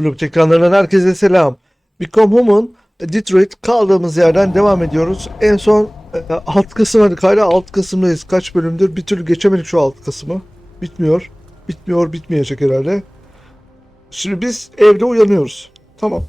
Blue ekranlarından herkese selam. Become Human, Detroit kaldığımız yerden devam ediyoruz. En son e, alt kısımdaydık. Hala alt kısımdayız. Kaç bölümdür? Bir türlü geçemedik şu alt kısmı. Bitmiyor. Bitmiyor, bitmeyecek herhalde. Şimdi biz evde uyanıyoruz. Tamam.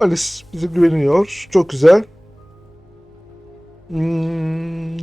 Alice bize güveniyor. Çok güzel. Hmm.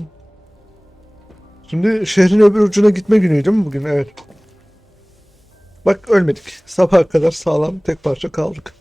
Şimdi şehrin öbür ucuna gitme günüydü mü bugün? Evet. Bak ölmedik. Sabaha kadar sağlam tek parça kaldık.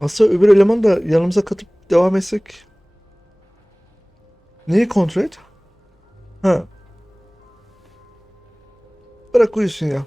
Aslında öbür eleman da yanımıza katıp devam etsek. Neyi kontrol et? Ha. Bırak uyusun ya.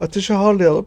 Ateşi harlayalım.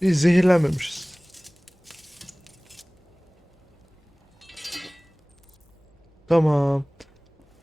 İyi zehirlenmemişiz. Tamam.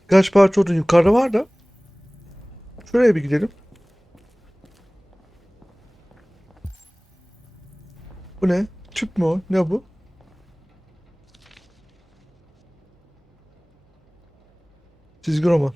Kaç parça odun yukarıda var da. Şuraya bir gidelim. Bu ne? Tüp mü o? Ne bu? Çizgi roman.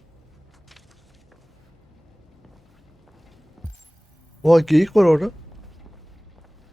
Vay geyik var orada.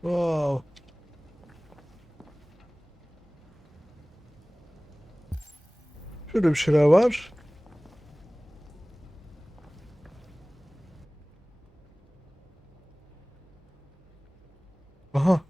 Wow. Şurada bir şeyler var. Aha.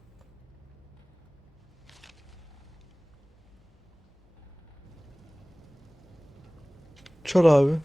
Çal abi.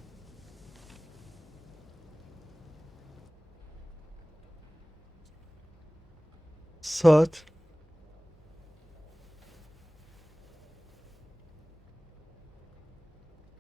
Saat.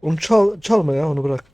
Onu çal çalma ya onu bırak.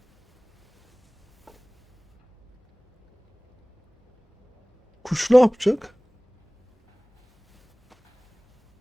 Kuş ne yapacak?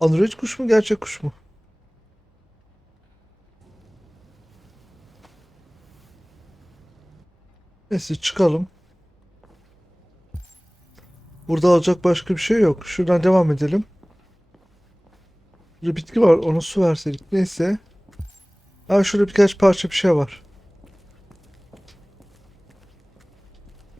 Android kuş mu gerçek kuş mu? Neyse çıkalım. Burada alacak başka bir şey yok. Şuradan devam edelim. Burada bitki var. Ona su verseydik. Neyse. Ha şurada birkaç parça bir şey var.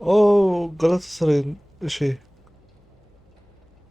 Oo Galatasaray'ın şey.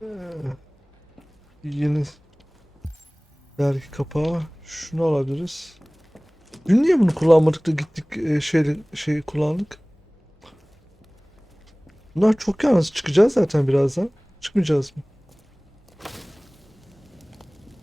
Ee, yeni dergi kapağı. Şunu alabiliriz. Dün niye bunu kullanmadık da gittik e, şey şey kullandık? Bunlar çok yalnız çıkacağız zaten birazdan. Çıkmayacağız mı?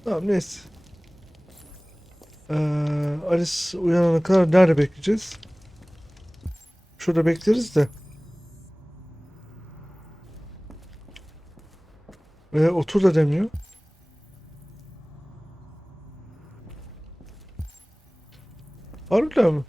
Tamam neyse. Ee, Alice uyanana kadar nerede bekleyeceğiz? Şurada bekleriz de. Ve otur da demiyor. Harbiden mi?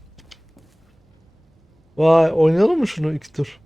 Vay oynayalım mı şunu iki tur?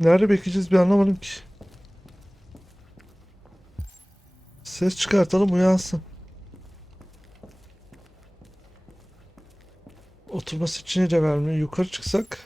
Nerede bekleyeceğiz bir anlamadım ki. Ses çıkartalım uyansın. Oturması için de vermiyor. Yukarı çıksak.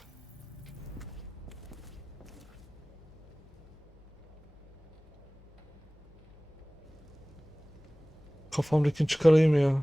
Kafamdakini çıkarayım ya.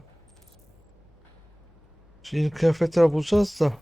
Yeni kıyafetler bulacağız da.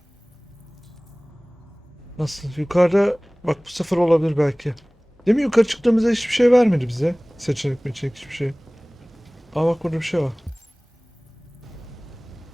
Nasıl? Yukarıda bak bu sefer olabilir belki. Değil mi yukarı çıktığımızda hiçbir şey vermedi bize. Seçenek meçenek hiçbir şey. Aa bak burada bir şey var.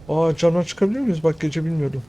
Aa camdan çıkabiliyor muyuz? Bak gece bilmiyordum.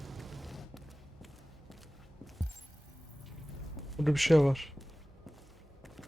Burada bir şey var.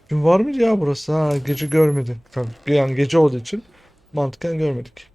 Gün var mıydı ya burası? Ha gece görmedik. Tabii yani gece olduğu için mantıken görmedik.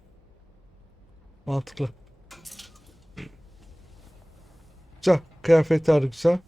Mantıklı. Güzel. Kıyafetler güzel.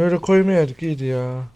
Öyle koymayaydık iyiydi ya.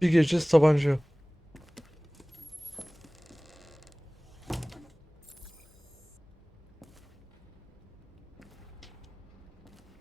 Bir gece tabanca.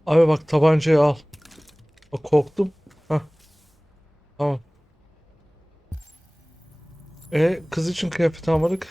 Abi bak tabancayı al. Bak korktum. Tamam. E kız için kıyafet almadık.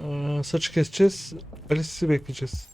Ee, saçı keseceğiz. Alice'i bekleyeceğiz.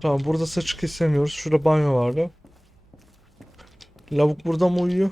Tamam burada saçı kesemiyoruz. Şurada banyo vardı. Lavuk burada mı uyuyor?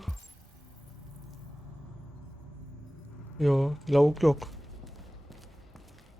Yo, lavuk yok.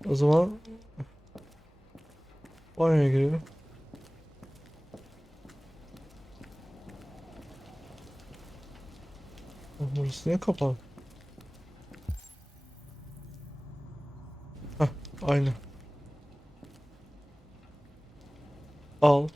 O zaman banyoya girelim. Burası niye kapalı? Hah, aynı. Al.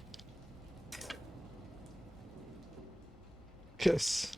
Kes.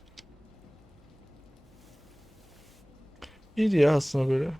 İyiydi ya aslında böyle.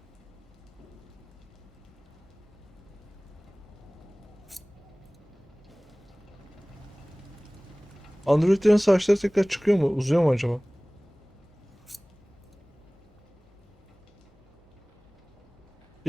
Androidlerin saçları tekrar çıkıyor mu? Uzuyor mu acaba?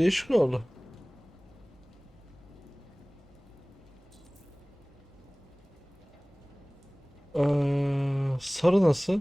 Değişik oldu. Ee, sarı nasıl?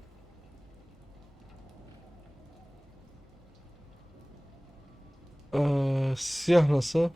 Ee, siyah nasıl?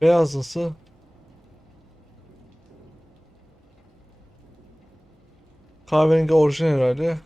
Beyaz nasıl? Kahverengi orijinal herhalde.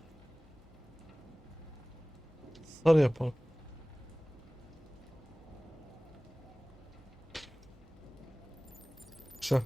Sarı yapalım. Güzel.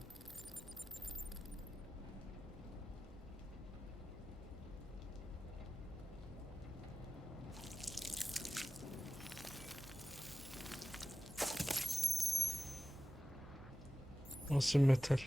Nasıl metal?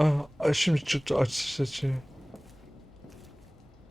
Aa, ay şimdi çıktı aç seçeneği.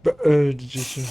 Ben öyle diyeceğim.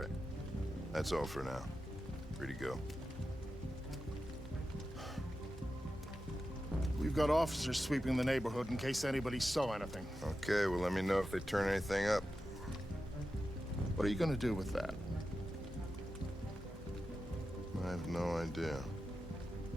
Right. That's all for now. Free to go. We've got officers sweeping the neighborhood in case anybody saw anything. Okay, well, let me know if they turn anything up. What are you gonna do with that? I have no idea.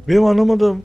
Benim anlamadığım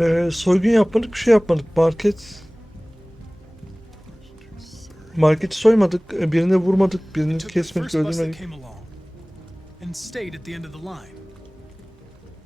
eee, soygun yapmadık bir şey yapmadık. Market marketi soymadık. e, Birine vurmadık. Birini kesmedik first bus that öldürmedik. came along and stayed at the end of the line.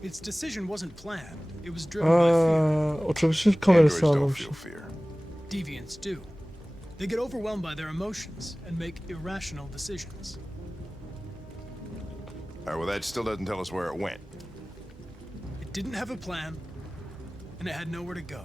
Its decision wasn't planned. It was driven by fear. Aa, otobüsün Androids kamerası don't almamış. feel fear. Deviants do. They get overwhelmed by their emotions and make irrational decisions. All right, well, that still doesn't tell us where it went. It didn't have a plan, and it had nowhere to go.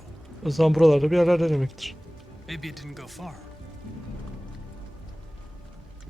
O zaman buralarda bir yerlerde demektir. Maybe it didn't go far.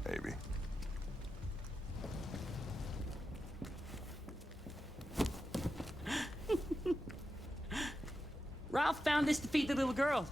Maybe. Ralph found this to feed the little girl.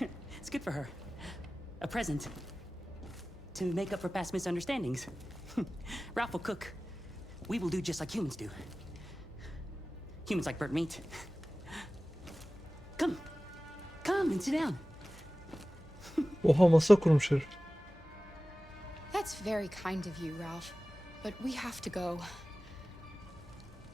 it's good for her. A present. To make up for past misunderstandings. Ralph will cook. We will do just like humans do. Humans like burnt meat. Come. Come and sit down. Oha masa kurmuş herif. That's very kind of you, Ralph. But we have to go.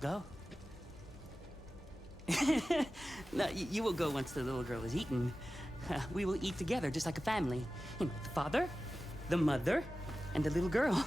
Go. no, you will go once the little girl is eaten. we will eat together, just like a family. You know, the father, the mother, and the little girl.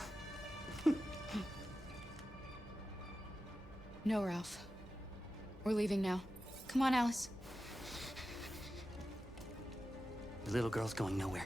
No, Ralph. We're leaving now. Come on, Alice. The little girl's going nowhere.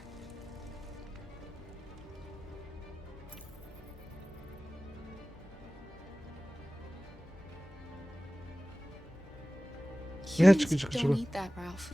Ne Humans çıkacak don't acaba? eat that, Ralph.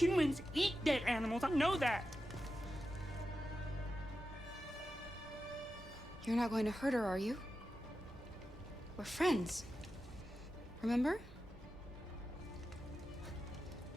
Humans eat dead animals. I know that. You're not going to hurt her, are you? We're friends. Remember?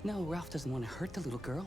No, Ralph doesn't want to hurt the little girl.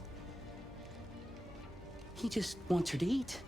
He just wants her to eat.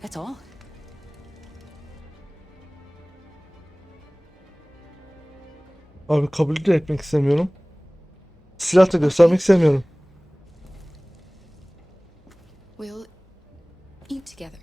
That's all. Abi kabul de etmek istemiyorum. Silah da göstermek istemiyorum. We'll eat together.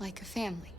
Like a family.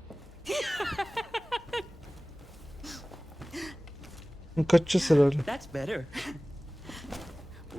Kaçacağız herhalde. That's better.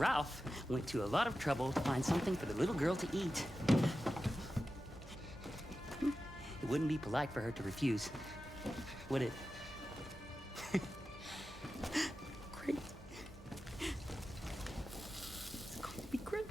Ralph went to a lot of trouble to find something for the little girl to eat. It wouldn't be polite for her to refuse, would it? great. It's going to be great.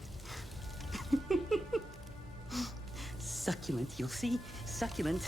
Succulent, you'll see. Succulent.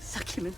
Succulent.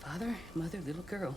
Father, mother, little girl.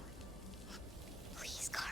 Please, Car.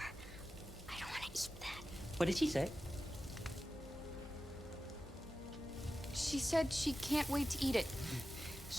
I don't want to eat that. What did she say? She said she can't wait to eat it.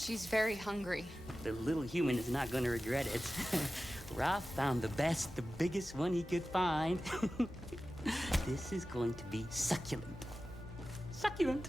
She's very hungry. The little human is not going to regret it. Ralph found the best, the biggest one he could find. this is going to be succulent. Succulent.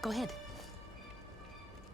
Go ahead.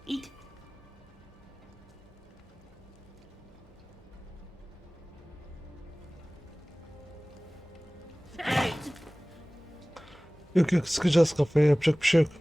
Eat. Yok yok sıkacağız kafaya yapacak bir şey yok.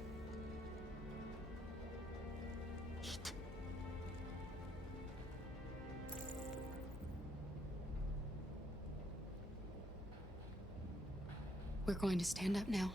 We're going to stand up now.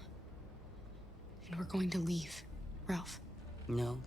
And we're going to leave, Ralph. No.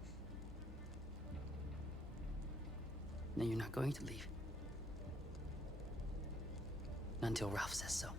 No, you're not going to leave. Not until Ralph says so.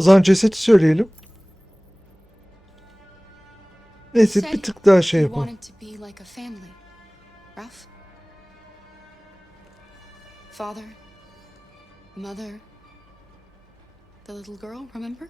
O zaman cesedi söyleyelim. Neyse bir tık daha şey yapalım. wanted to be like a family, Ralph. Father, mother, the little girl, remember?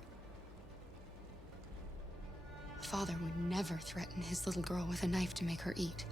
Father would never threaten his little girl with a knife to make her eat.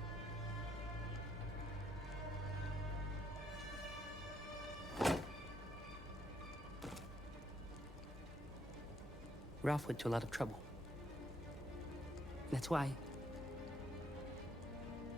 Ralph went to a lot of trouble. That's why.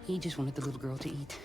He just wanted the little girl to eat.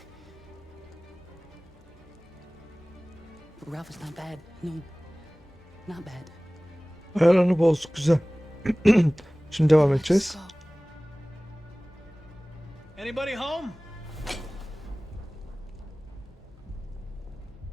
But Ralph is not bad. No, not bad. Ayarlarını bozduk güzel. Şimdi devam Let's edeceğiz. go. Anybody home?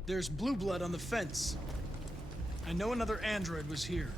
There's blue blood on the fence. I know another android was here.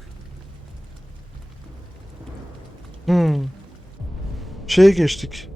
Şeye geçtik.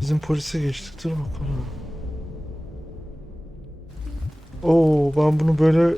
Bizim polise geçtik. Dur bakalım. Oo ben bunu böyle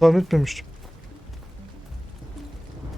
tahmin etmemiştim.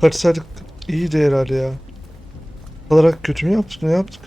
Kaçsaydık iyiydi herhalde ya. Olarak kötü mü yaptık ne yaptık?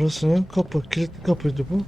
Burası? Kapı. Kilitli kapıydı bu.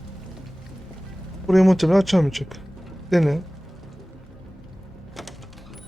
Burayı muhtemelen açamayacak. Dene.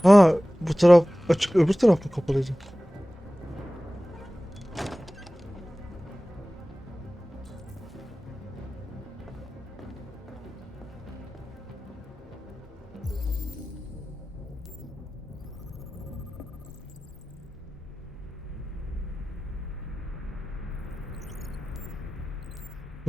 Ha bu taraf açık öbür taraf mı kapalıydı?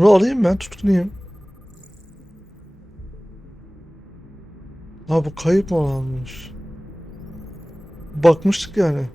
Bunu alayım ben tutuklayayım. Ha bu kayıp mı olanmış? Bakmıştık yani.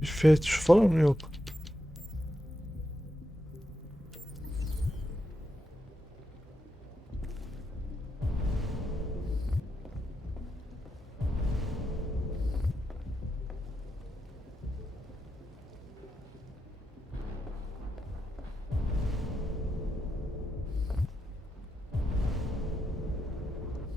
Bir F tuşu falan mı yok?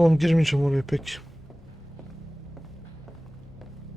Oğlum girmeyeceğim oraya pek.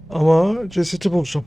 Ama cesedi bulacağım.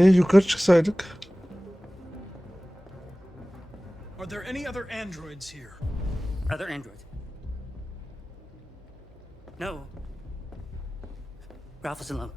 Niye yukarı çıksaydık? Are there any other androids here? Other android. No. Ralph is alone.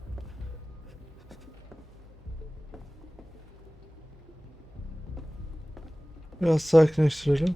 Biraz sakinleştirelim.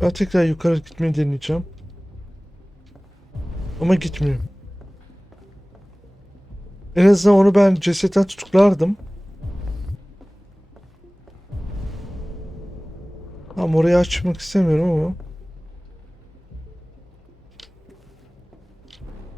Ben tekrar yukarı gitmeyi deneyeceğim. Ama gitmiyor. En azından onu ben cesetten tutuklardım. Tamam orayı açmak istemiyorum ama.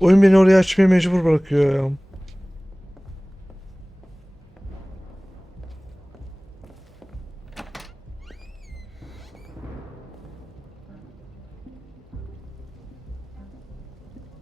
Oyun beni oraya açmaya mecbur bırakıyor ya.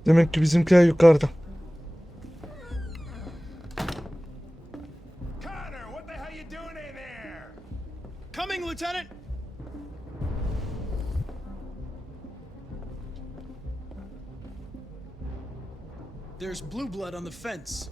Demek ki bizimkiler yukarıda. The fence.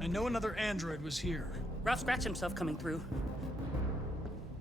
I know another android was here. Ralph scratched himself coming through.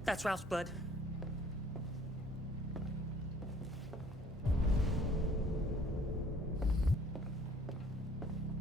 That's Ralph's blood.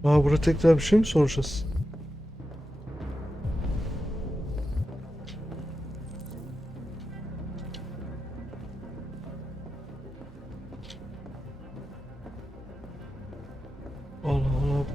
Aa burada tekrar bir şey mi soracağız?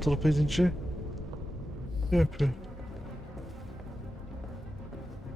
Tarafa gidince ne yapıyor?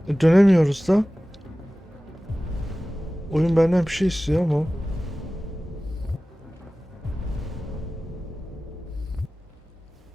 E, dönemiyoruz da. Oyun benden bir şey istiyor ama.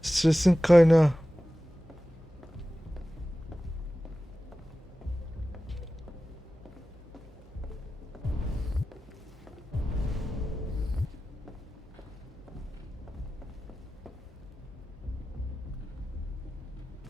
Stresin kaynağı.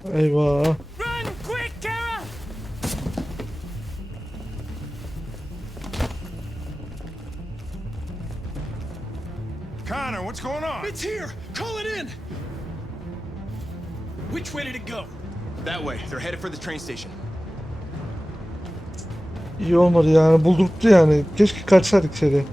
Eyvah. Run, quick, Kara! Connor, what's going on? It's here! Call it in! Which way did it go? That way. They're headed for the train station. İyi olmadı yani buldurttu yani. Keşke kaçsaydık içeri.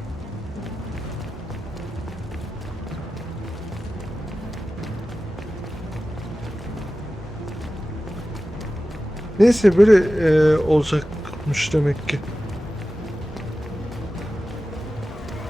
Neyse böyle e, olacakmış demek ki.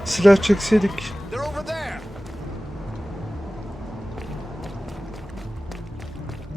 Silah çekseydik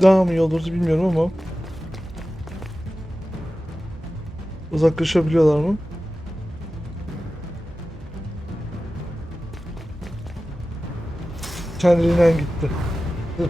daha mı iyi olurdu bilmiyorum ama. Uzaklaşabiliyorlar mı? Kendiliğinden gitti.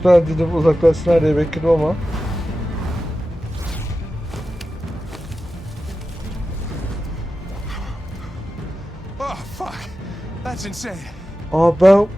Ben dedim uzaklaşsınlar diye bekledim ama. Aa ben...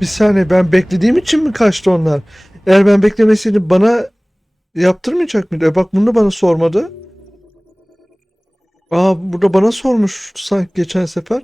Bir saniye ben beklediğim için mi kaçtı onlar? Eğer ben beklemeseydim bana yaptırmayacak mıydı? E bak bunu bana sormadı. Aa burada bana sormuş sanki geçen sefer.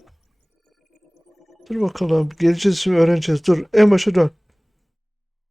Dur bakalım. Geleceğiz şimdi öğreneceğiz. Dur en başa dön.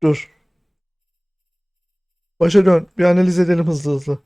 Dur. Başa dön. Bir analiz edelim hızlı hızlı.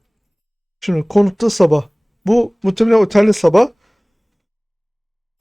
Şimdi konutta sabah. Bu muhtemelen otelde sabah.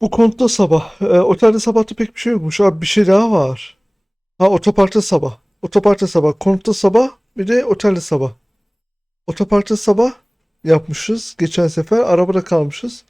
Bu konutta sabah. Ee, otelde sabahta pek bir şey yokmuş. Abi bir şey daha var. Ha otoparkta sabah. Otoparkta sabah. Konutta sabah. Bir de otelde sabah. Otoparkta sabah yapmışız. Geçen sefer arabada kalmışız.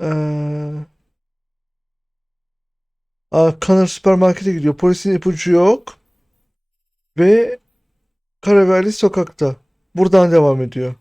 Ee, Aa, süpermarkete gidiyor. Polisin ipucu yok. Ve Karaverli sokakta. Buradan devam ediyor.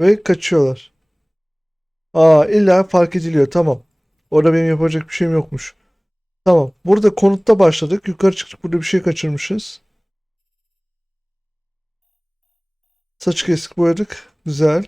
Ve kaçıyorlar. Aa illa fark ediliyor. Tamam. Orada benim yapacak bir şeyim yokmuş. Tamam. Burada konutta başladık. Yukarı çıktık. Burada bir şey kaçırmışız. Saçı kesik boyadık. Güzel.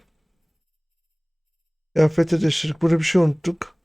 Kıyafeti değiştirdik. Burada bir şey unuttuk.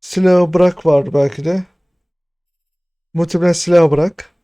Silahı bırak vardı belki de. Muhtemelen silahı bırak.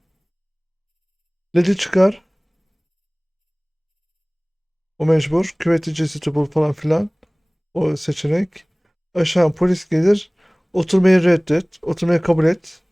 Ledi çıkar. O mecbur. Küveti cesedi bul falan filan. O seçenek. Aşağı polis gelir. Oturmayı reddet. Oturmayı kabul et.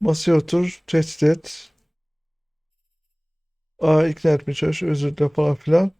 Masaya otur. Tehdit et. Aa ikna etmeye çalış. Özür dile falan filan.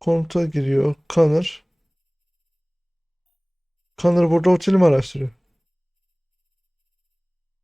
Konuta giriyor. Kanır. Kanır burada otelimi araştırıyor.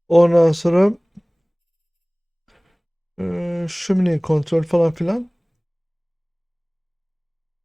Ondan sonra eee şömineyi kontrol falan filan.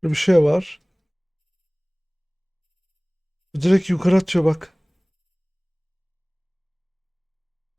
Bir şey var. Direkt yukarı atıyor bak.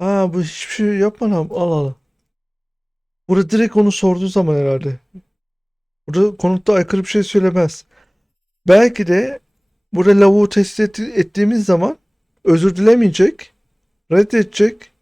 Aa bu hiçbir şey yapma lan. Al al. Burada direkt onu sorduğu zaman herhalde. Burada konutta aykırı bir şey söylemez. Belki de burada lavuğu test et- ettiğimiz zaman özür dilemeyecek. Reddedecek.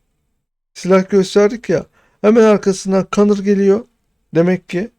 Silah gösterdik ya. Hemen arkasından kanır geliyor. Demek ki.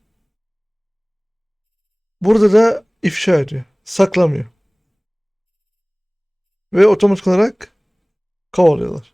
Burada da ifşa ediyor. Saklamıyor. Ve otomatik olarak kovalıyorlar.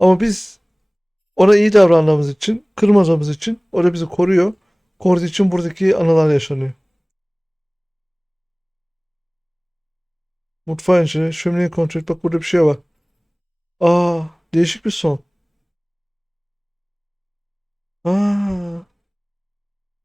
Ama biz ona iyi davrandığımız için, kırmadığımız için o da bizi koruyor. Koruduğu için buradaki anılar yaşanıyor. Mutfağın içine şömineyi kontrol et. Bak burada bir şey var. Aa, değişik bir son. Aa,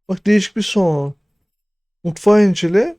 bak değişik bir son. Mutfağı incele.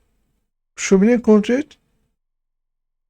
Şömineyi kontrol et.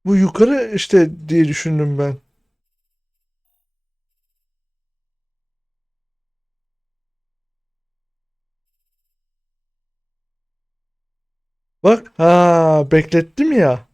Bu yukarı işte diye düşündüm ben. Bak ha beklettim ya.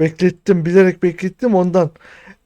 Beklettim bilerek beklettim ondan.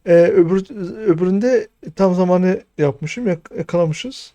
Ee, öbür, öbüründe tam zamanı yapmışım yak- yakalamışız.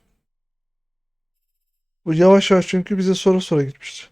Bu yavaş yavaş çünkü bize sonra sonra gitmişti.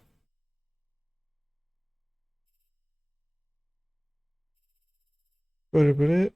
Böyle böyle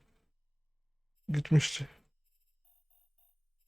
gitmişti.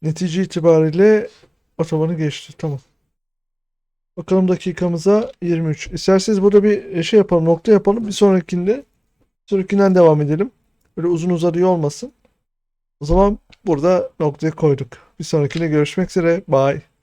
Netice itibariyle otobanı geçti. Tamam. Bakalım dakikamıza 23. İsterseniz burada bir şey yapalım, nokta yapalım. Bir sonrakinde, sonrakinden devam edelim. Böyle uzun uzadığı olmasın. O zaman burada noktayı koyduk. Bir sonrakinde görüşmek üzere. Bye.